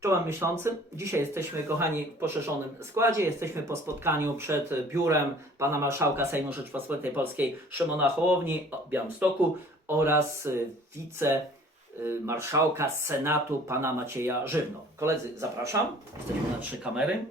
Czołem myślącym. Dzisiaj jesteśmy, kochani, w poszerzonym składzie. Jesteśmy po spotkaniu przed biurem pana marszałka Sejmu Rzeczypospolitej Polskiej Szymona Hołowni w Białymstoku oraz y, wice y, Senatu pana Macieja Żywno. Koledzy, zapraszam. Jesteśmy na trzy kamery.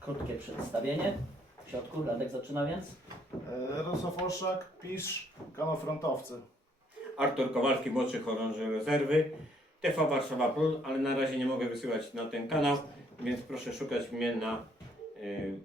Krótkie przedstawienie. W środku, Radek zaczyna więc. E, Jarosław Oszak, Pisz, kanał frontowcy. Artur Kowalski, młodszy chorąży rezerwy, TV Warszawa Plus, ale na razie nie mogę wysyłać na ten kanał, więc proszę szukać mnie na y,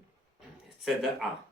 CDA.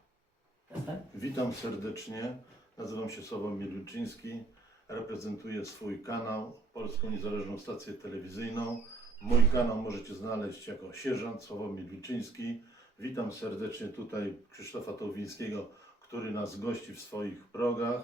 Witam serdecznie. Nazywam się Sławomir Luczyński. Reprezentuję swój kanał, Polską Niezależną Stację Telewizyjną. Mój kanał możecie znaleźć jako sierżant Sławomir Luczyński. Witam serdecznie tutaj Krzysztofa Tołwińskiego, który nas gości w swoich progach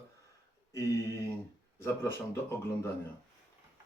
i zapraszam do oglądania.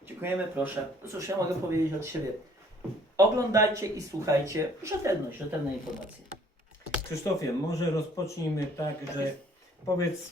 Dziękujemy, proszę. Cóż, ja mogę powiedzieć od siebie. Oglądajcie i słuchajcie. Rzetelność, rzetelne informacje. Krzysztofie, może rozpocznijmy tak, że powiedz,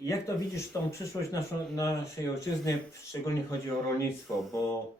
jak to widzisz tą przyszłość naszą, naszej ojczyzny, szczególnie chodzi o rolnictwo, bo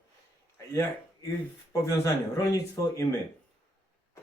jak i w powiązaniu rolnictwo i my.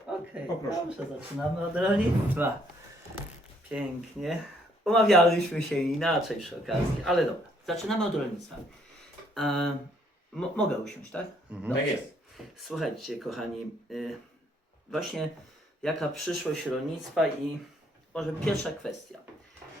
Okej, Poproszę. dobrze, zaczynamy od rolnictwa. Pięknie. Umawialiśmy się inaczej przy okazji, ale dobra. Zaczynamy od rolnictwa. E, mo- mogę usiąść, tak? Tak jest. Słuchajcie, kochani, y, właśnie jaka przyszłość rolnictwa i może pierwsza kwestia.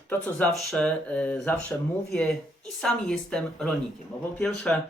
To, co zawsze, y, zawsze mówię i sam jestem rolnikiem. Bo po pierwsze,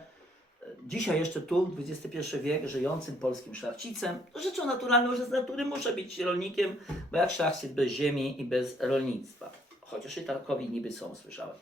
y, dzisiaj jeszcze tu, XXI wiek, żyjącym polskim szlachcicem, rzeczą naturalną, że z natury muszę być rolnikiem, bo jak szlachcic bez ziemi i bez rolnictwa. Chociaż i takowi niby są, słyszałem.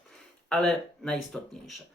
Ale najistotniejsze.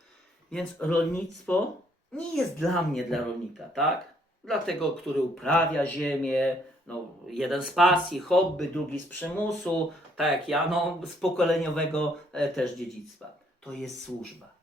Więc rolnictwo nie jest dla mnie, dla rolnika, tak? Dla tego, który uprawia ziemię, no, jeden z pasji, hobby, drugi z przymusu, tak jak ja, no, z pokoleniowego e, też dziedzictwa. To jest służba.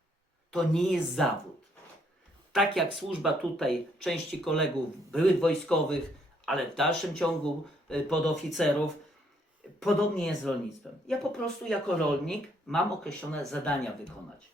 To nie jest zawód. Tak jak służba tutaj części kolegów byłych wojskowych, ale w dalszym ciągu e, podoficerów, podobnie jest z rolnictwem. Ja po prostu jako rolnik mam określone zadania wykonać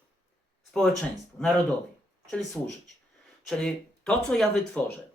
społeczeństwu, narodowi, czyli służyć. Czyli to, co ja wytworzę,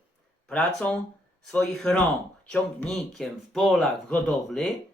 pracą swoich rąk, ciągnikiem w polach, w hodowli,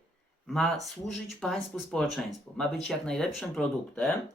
ma służyć państwu, społeczeństwu. Ma być jak najlepszym produktem,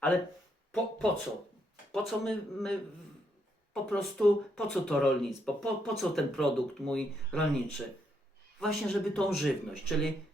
ale po, po co? Po co my, my po prostu, po co to rolnictwo? Po, po co ten produkt mój rolniczy? Właśnie, żeby tą żywność, czyli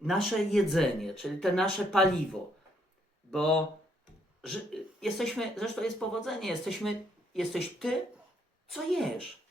nasze jedzenie, czyli te nasze paliwo, bo jesteśmy, zresztą jest powodzenie, jesteśmy, jesteś ty, co jesz.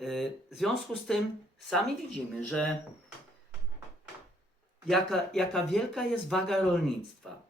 Yy, W związku z tym sami widzimy, że jaka, jaka wielka jest waga rolnictwa.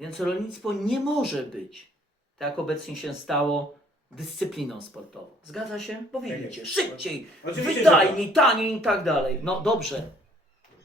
Więc rolnictwo nie może być, tak obecnie się stało, dyscypliną sportową. Zgadza się? Widzicie, jest. szybciej, Oczywiście, że wydajniej, taniej i tak dalej. No dobrze,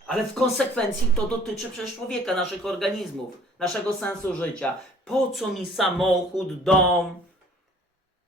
ale w konsekwencji to dotyczy przecież człowieka, naszych organizmów, naszego sensu życia. Po co mi samochód, dom,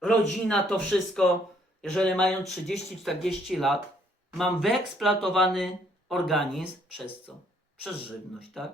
rodzina, to wszystko, jeżeli mają 30-40 lat, mam wyeksploatowany organizm przez co? Przez żywność, tak?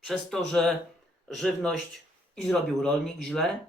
Przez to, że żywność i zrobił rolnik źle,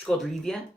szkodliwie,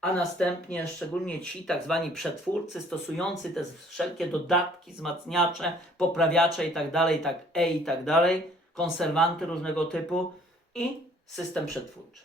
a następnie szczególnie ci tak zwani przetwórcy stosujący te wszelkie dodatki, wzmacniacze, poprawiacze i tak dalej, tak E i tak dalej, konserwanty różnego typu i system przetwórczy.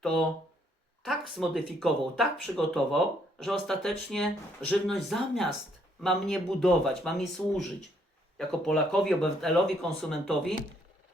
To tak zmodyfikował, tak przygotował, że ostatecznie żywność zamiast ma mnie budować, ma mi służyć jako Polakowi, obywatelowi, konsumentowi,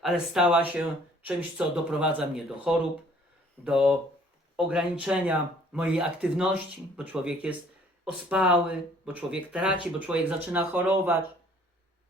ale stała się czymś, co doprowadza mnie do chorób, do ograniczenia mojej aktywności, bo człowiek jest ospały, bo człowiek traci, bo człowiek zaczyna chorować.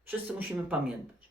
Wszyscy musimy pamiętać.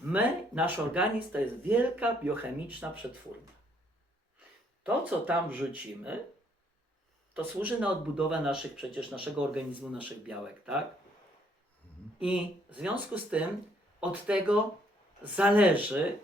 My, nasz organizm to jest wielka biochemiczna przetwórnia. To, co tam wrzucimy, to służy na odbudowę naszych, przecież naszego organizmu, naszych białek, tak? I w związku z tym od tego zależy,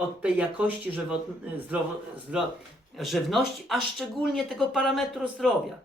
od tej jakości żywot- zdrowo, zdro, żywności, a szczególnie tego parametru zdrowia.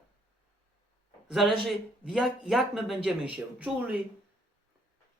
Zależy, jak, jak my będziemy się czuli,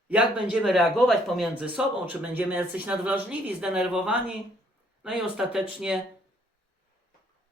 jak będziemy reagować pomiędzy sobą, czy będziemy jacyś nadwrażliwi, zdenerwowani, no i ostatecznie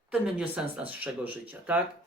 ten będzie sens naszego życia, tak?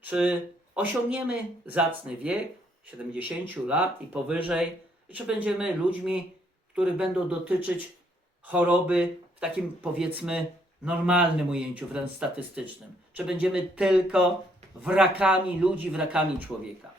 Czy osiągniemy zacny wiek 70 lat i powyżej, czy będziemy ludźmi, których będą dotyczyć choroby w takim powiedzmy normalnym ujęciu, wręcz statystycznym? Czy będziemy tylko wrakami ludzi, wrakami człowieka?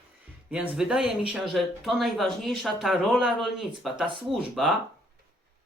Więc wydaje mi się, że to najważniejsza ta rola rolnictwa, ta służba,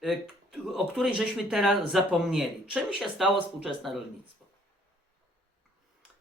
y, o której żeśmy teraz zapomnieli. Czym się stało współczesne rolnictwo?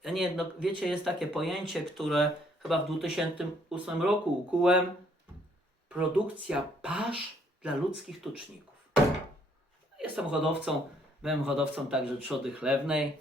Ja nie, no, wiecie, jest takie pojęcie, które chyba w 2008 roku ukułem. Produkcja pasz dla ludzkich tuczników. Jestem hodowcą, byłem hodowcą także trzody chlewnej.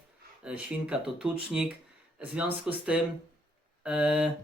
E, Świnka to tucznik. W związku z tym e,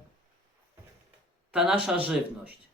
ta nasza żywność,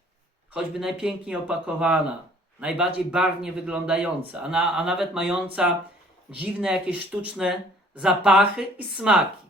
choćby najpiękniej opakowana, najbardziej barwnie wyglądająca, a, na, a nawet mająca dziwne jakieś sztuczne zapachy i smaki,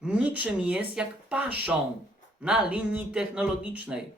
niczym jest jak paszą na linii technologicznej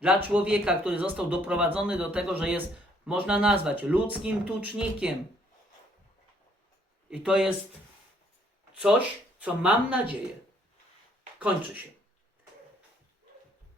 dla człowieka, który został doprowadzony do tego, że jest, można nazwać, ludzkim tucznikiem. I to jest coś, co mam nadzieję, kończy się.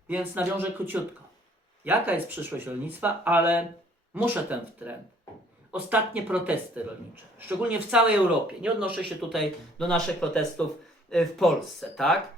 Więc nawiążę króciutko. Jaka jest przyszłość rolnictwa, ale muszę ten trend. Ostatnie protesty rolnicze, szczególnie w całej Europie. Nie odnoszę się tutaj do naszych protestów e, w Polsce, tak?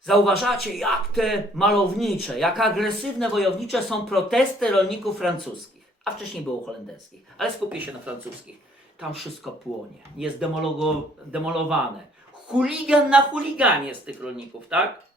Zauważacie, jak te malownicze, jak agresywne wojownicze są protesty rolników francuskich, a wcześniej było holenderskich, ale skupię się na francuskich. Tam wszystko płonie, jest demologo, demolowane. Chuligan na chuliganie z tych rolników, tak?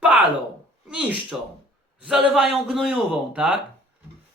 palą, niszczą, zalewają gnojową, tak?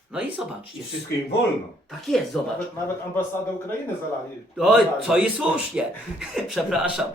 No i zobaczcie. I wszystko im wolno. Tak jest, zobacz. Nawet, nawet ambasadę Ukrainy zalali. Oj, zalali. co i słusznie. Przepraszam.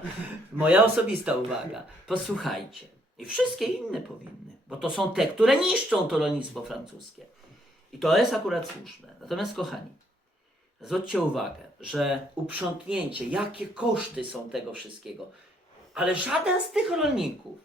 Moja osobista uwaga. Posłuchajcie. I wszystkie inne powinny, bo to są te, które niszczą to rolnictwo francuskie. I to jest akurat słuszne. Natomiast, kochani, zwróćcie uwagę, że uprzątnięcie, jakie koszty są tego wszystkiego, ale żaden z tych rolników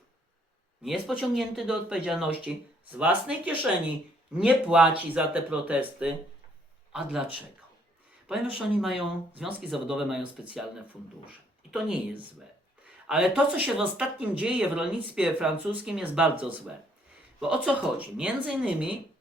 nie jest pociągnięty do odpowiedzialności z własnej kieszeni, nie płaci za te protesty. A dlaczego? Ponieważ oni mają, związki zawodowe mają specjalne fundusze. I to nie jest złe. Ale to, co się w ostatnim dzieje w rolnictwie francuskim, jest bardzo złe. Bo o co chodzi? Między innymi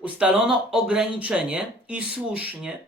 ustalono ograniczenie i słusznie,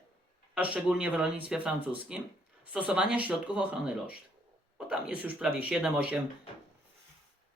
a szczególnie w rolnictwie francuskim, stosowania środków ochrony roślin. Bo tam jest już prawie 7-8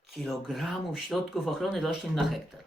kilogramów środków ochrony roślin na hektar.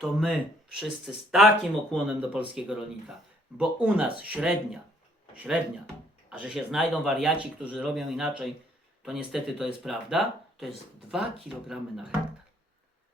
To my wszyscy z takim okłonem do polskiego rolnika, bo u nas średnia, średnia, a że się znajdą wariaci, którzy robią inaczej, to niestety to jest prawda, to jest 2 kg na hektar.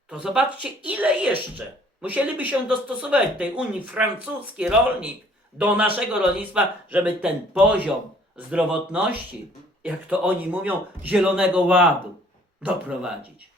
To zobaczcie, ile jeszcze musieliby się dostosować tej Unii francuski rolnik do naszego rolnictwa, żeby ten poziom zdrowotności, jak to oni mówią, zielonego ładu doprowadzić.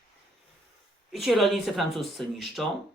I ci rolnicy francuscy niszczą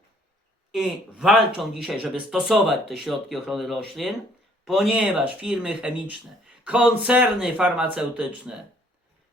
i walczą dzisiaj, żeby stosować te środki ochrony roślin, ponieważ firmy chemiczne, koncerny farmaceutyczne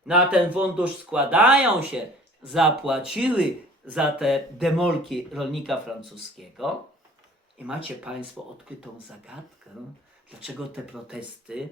na ten fundusz składają się, zapłaciły za te demolki rolnika francuskiego. I macie Państwo odkrytą zagadkę, dlaczego te protesty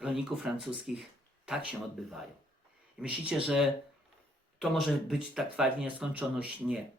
rolników francuskich tak się odbywają. I myślicie, że to może być tak trwać nieskończoność? Nie.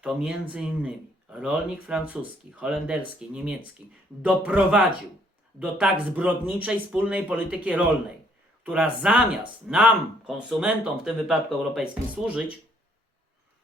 To między innymi rolnik francuski, holenderski, niemiecki doprowadził do tak zbrodniczej wspólnej polityki rolnej, która zamiast nam, konsumentom, w tym wypadku europejskim, służyć,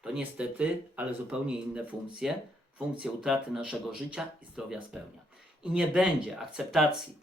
to niestety, ale zupełnie inne funkcje, funkcje utraty naszego życia i zdrowia spełnia. I nie będzie akceptacji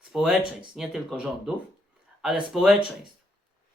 społeczeństw, nie tylko rządów, ale społeczeństw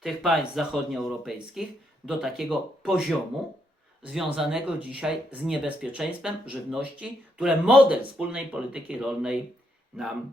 tych państw zachodnioeuropejskich do takiego poziomu związanego dzisiaj z niebezpieczeństwem żywności, które model wspólnej polityki rolnej nam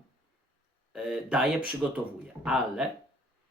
e, daje, przygotowuje. Ale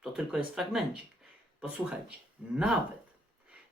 to tylko jest fragmencik. Posłuchajcie, nawet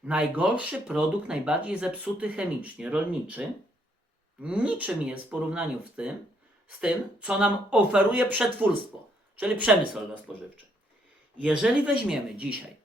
najgorszy produkt, najbardziej zepsuty chemicznie, rolniczy, niczym jest w porównaniu w tym, z tym, co nam oferuje przetwórstwo, czyli przemysł rolno-spożywczy. Jeżeli weźmiemy dzisiaj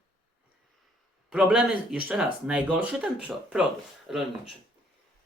Problemy, jeszcze raz, najgorszy ten pro- produkt rolniczy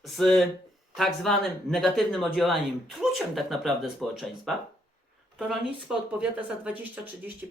z tak zwanym negatywnym oddziaływaniem, truciem tak naprawdę społeczeństwa, to rolnictwo odpowiada za 20-30%.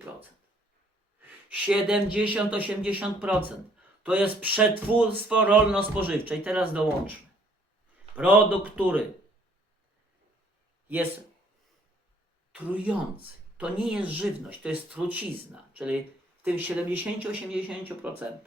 70-80% to jest przetwórstwo rolno-spożywcze. I teraz dołączmy. Produkt, który jest trujący, to nie jest żywność, to jest trucizna, czyli w tym 70-80%.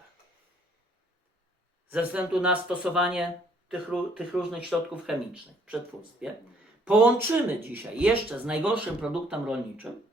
Ze względu na stosowanie tych, tych różnych środków chemicznych w przetwórstwie, połączymy dzisiaj jeszcze z najgorszym produktem rolniczym,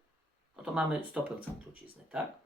no to mamy 100% trucizny, tak?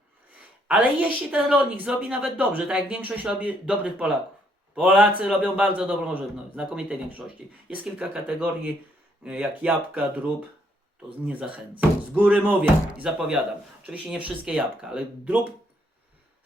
Ale jeśli ten rolnik zrobi nawet dobrze, tak jak większość robi dobrych Polaków, Polacy robią bardzo dobrą żywność, znakomitej większości. Jest kilka kategorii, y, jak jabłka, drób, to nie zachęcam. Z góry mówię i zapowiadam. Oczywiście nie wszystkie jabłka, ale drób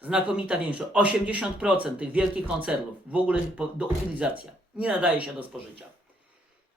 znakomita większość. 80% tych wielkich koncernów w ogóle do utylizacja nie nadaje się do spożycia.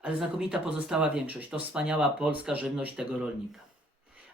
Ale znakomita pozostała większość to wspaniała polska żywność tego rolnika.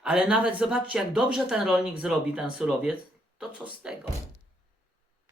Ale nawet zobaczcie, jak dobrze ten rolnik zrobi ten surowiec, to co z tego?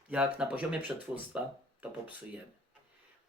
Jak na poziomie przetwórstwa to popsujemy.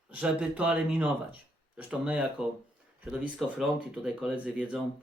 Żeby to eliminować. Zresztą my jako środowisko Front i tutaj koledzy wiedzą,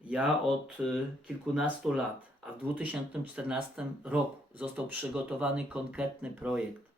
ja od y, kilkunastu lat, a w 2014 roku został przygotowany konkretny projekt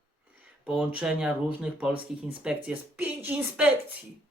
połączenia różnych polskich inspekcji. Jest pięć inspekcji,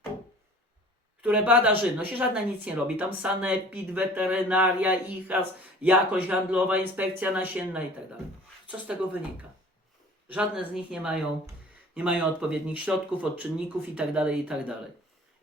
które bada żywność i żadna nic nie robi. Tam sanepid, weterynaria, IHAS, jakość handlowa, inspekcja nasienna i tak dalej. Co z tego wynika? Żadne z nich nie mają, nie mają odpowiednich środków, odczynników tak dalej, i tak dalej.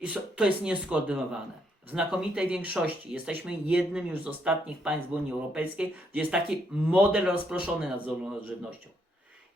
I to jest nieskoordynowane. W znakomitej większości jesteśmy jednym już z ostatnich państw Unii Europejskiej, gdzie jest taki model rozproszony nadzoru nad żywnością.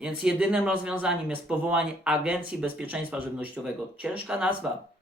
Więc jedynym rozwiązaniem jest powołanie Agencji Bezpieczeństwa Żywnościowego. Ciężka nazwa,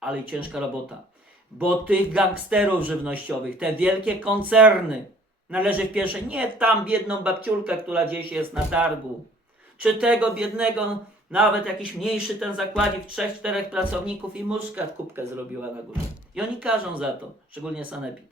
ale i ciężka robota. Bo tych gangsterów żywnościowych, te wielkie koncerny, należy w pierwszej, nie tam biedną babciulkę, która gdzieś jest na targu, czy tego biednego, nawet jakiś mniejszy ten zakładzik, trzech, czterech pracowników i muszka kubkę zrobiła na górze. I oni każą za to, szczególnie sanepid.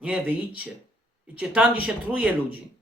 Nie, wy idźcie. Idźcie tam, gdzie się truje ludzi.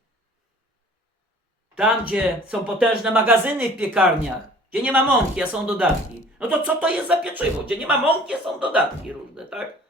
Tam, gdzie są potężne magazyny w piekarniach, gdzie nie ma mąki, a są dodatki. No to co to jest za pieczywo? Gdzie nie ma mąki, są dodatki różne, tak?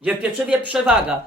Gdzie w pieczywie przewaga.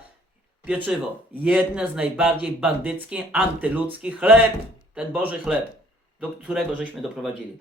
Pieczywo. Jedne z najbardziej bandyckich, antyludzkich chleb. Ten Boży chleb, do którego żeśmy doprowadzili.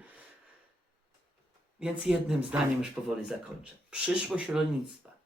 Więc jednym zdaniem już powoli zakończę. Przyszłość rolnictwa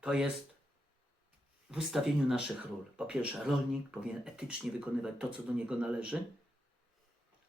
to jest w ustawieniu naszych ról. Po pierwsze, rolnik powinien etycznie wykonywać to, co do niego należy,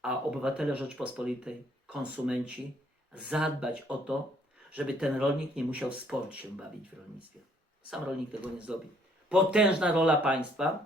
a obywatele Rzeczpospolitej, konsumenci, zadbać o to, żeby ten rolnik nie musiał w sport się bawić w rolnictwie. Sam rolnik tego nie zrobi. Potężna rola państwa,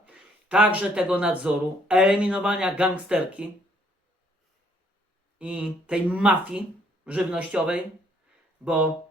także tego nadzoru, eliminowania gangsterki i tej mafii żywnościowej, bo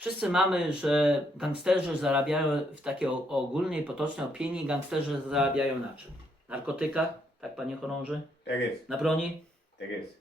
Wszyscy mamy, że gangsterzy zarabiają w takiej ogólnej, potocznej opinii, gangsterzy zarabiają na czym? Narkotykach, tak panie chorąży? Tak jest, Na broni? tak jest.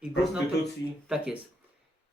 I gówno Prostytucji. tak jest.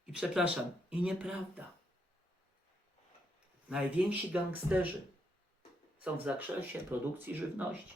I przepraszam, i nieprawda. Najwięksi gangsterzy są w zakresie produkcji żywności,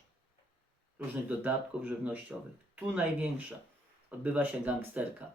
różnych dodatków żywnościowych. Tu największa odbywa się gangsterka.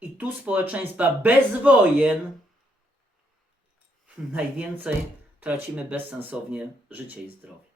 I tu społeczeństwa bez wojen najwięcej tracimy bezsensownie życie i zdrowie.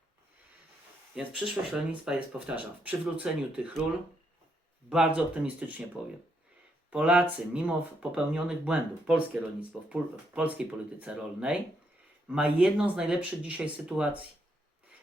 Więc przyszłość rolnictwa jest, powtarzam, w przywróceniu tych ról, bardzo optymistycznie powiem. Polacy, mimo popełnionych błędów, polskie rolnictwo w, pol- w polskiej polityce rolnej ma jedną z najlepszych dzisiaj sytuacji.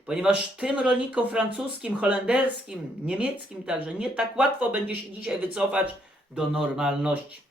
Ponieważ tym rolnikom francuskim, holenderskim, niemieckim także nie tak łatwo będzie się dzisiaj wycofać do normalności,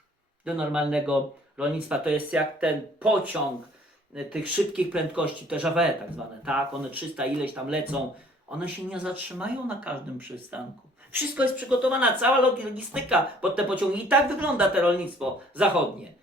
do normalnego rolnictwa. To jest jak ten pociąg e, tych szybkich prędkości, te Javé tak zwane, tak? One 300 ileś tam lecą. One się nie zatrzymają na każdym przystanku. Wszystko jest przygotowana, cała logistyka pod te pociągi. I tak wygląda te rolnictwo zachodnie.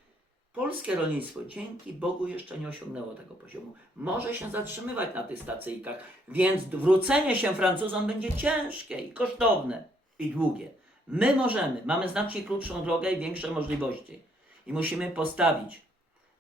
Polskie rolnictwo dzięki Bogu jeszcze nie osiągnęło tego poziomu. Może się zatrzymywać na tych stacyjkach, więc wrócenie się Francuzom będzie ciężkie i kosztowne i długie. My możemy, mamy znacznie krótszą drogę i większe możliwości. I musimy postawić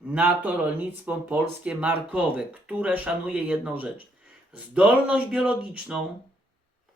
na to rolnictwo polskie markowe, które szanuje jedną rzecz. Zdolność biologiczną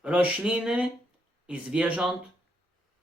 rośliny i zwierząt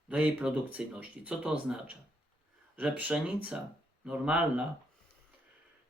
do jej produkcyjności. Co to oznacza? Że pszenica normalna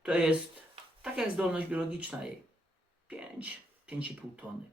to jest tak jak zdolność biologiczna jej 5, 5,5 tony.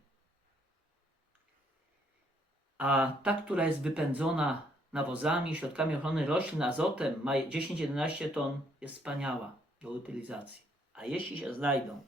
A ta, która jest wypędzona nawozami, środkami ochrony roślin, azotem, ma 10-11 ton, jest wspaniała do utylizacji. A jeśli się znajdą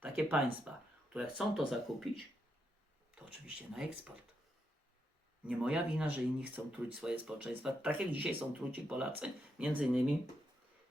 takie państwa, które chcą to zakupić, to oczywiście na eksport. Nie moja wina, że inni chcą truć swoje społeczeństwa, tak jak dzisiaj są truci Polacy, między innymi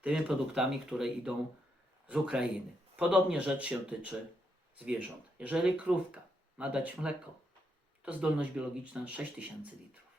tymi produktami, które idą z Ukrainy. Podobnie rzecz się tyczy zwierząt. Jeżeli krówka ma dać mleko, to zdolność biologiczna 6000 litrów.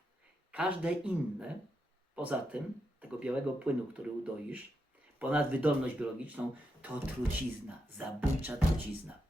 Każde inne, poza tym, tego białego płynu, który udoisz, ponad wydolność biologiczną, to trucizna, zabójcza trucizna.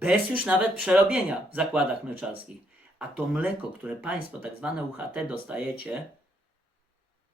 Bez już nawet przerobienia w zakładach mleczarskich. A to mleko, które Państwo, tak zwane UHT, dostajecie,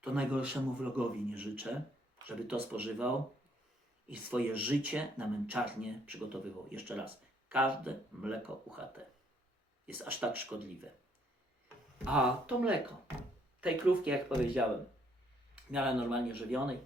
to najgorszemu wrogowi nie życzę, żeby to spożywał i swoje życie na męczarnię przygotowywał. Jeszcze raz, każde mleko UHT jest aż tak szkodliwe. A to mleko, tej krówki, jak powiedziałem, w miarę normalnie żywionej,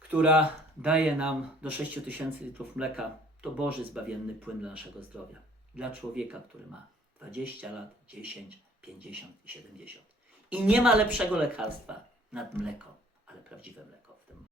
która daje nam do 6000 litrów mleka, to Boży zbawienny płyn dla naszego zdrowia. Dla człowieka, który ma 20 lat, 10, 50 i 70. I nie ma lepszego lekarstwa nad mleko, ale prawdziwe mleko.